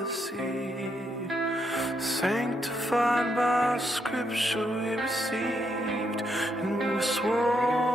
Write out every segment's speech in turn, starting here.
the sea. Sanctified by scripture we received, and we were sworn.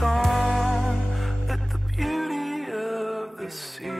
dawn at the beauty of the sea,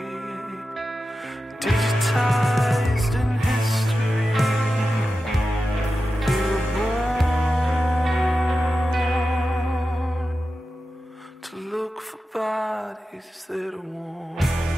digitized in history. You were born to look for bodies that are warm.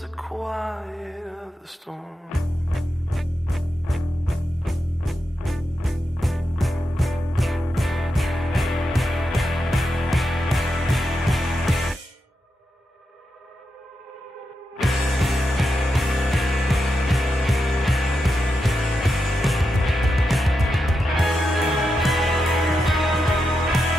the quiet of the storm.